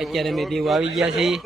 અત્યારે અમે દીવ આવી ગયા છીએ.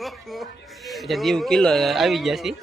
એટલે દીવ કિલ્લો આવી ગયા છીએ.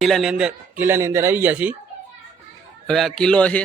કિલ્લાની અંદર કિલ્લાની અંદર આવી ગયા છીએ. હવે આ કિલ્લો છે.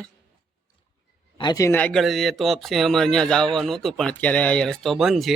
આથી ને આગળ જે તોપ છે, અમારે ત્યાં જવાનું હતું, પણ અત્યારે આ રસ્તો બંધ છે.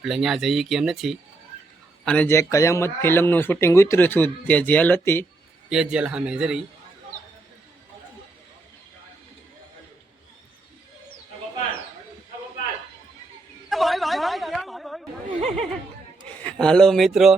એટલે ત્યાં જઈએ કેમ નથી. અને જે કયામત ફિલ્મનું શૂટિંગ ઉતર્યું છું તે જેલ હતી એ જેલ સામે જરી. હાલો મિત્રો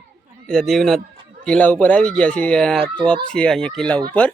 દીવના કિલ્લા ઉપર આવી ગયા છીએ તોપ છે અહીંયા કિલ્લા ઉપર.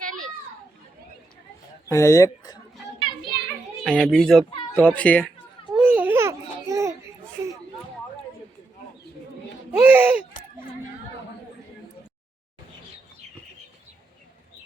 અહીંયા એક, અહીંયા બીજો ટોપ છે.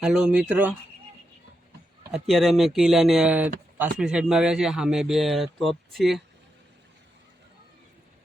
હાલો મિત્રો. અત્યારે અમે કિલ્લાને પાછલી સાઈડમાં આવ્યા છીએ. સામે બે તોપ છે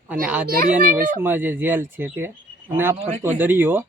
અને આ દરિયાની વચમાં જે જેલ છે તે. અને આ ફરતો દરિયો.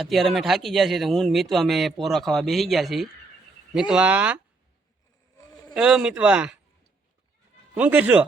અત્યારે અમે થાકી ગયા છીએ તો હું મિતવા અમે પોરો ખાવા બેસી ગયા છીએ. મિતવા. એ મિતવા. શું કરશો?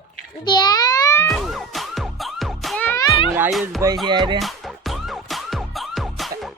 અમારા આયુષભાઈ છે અરે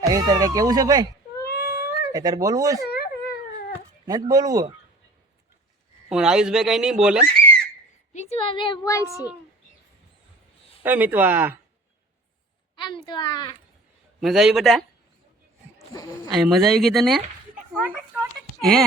આયુષ તારે કઈ કેવું છે ભાઈ? તારે બોલવું છે? નથી બોલવું? અમારા આયુષભાઈ કઈ નહીં બોલે. બીજું બે બોલશે એ મિતવા મજા આવી બેટા? અહીં મજા આવી ગઈ તને? હે?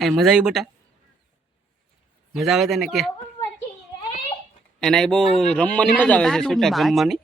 અહીં મજા આવી બેટા? મજા આવે તને કે? એને આય બહુ રમવાની મજા આવે છે છૂટા રમવાની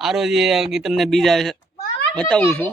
આરો જે ગીત તમને બીજા બતાવું છું.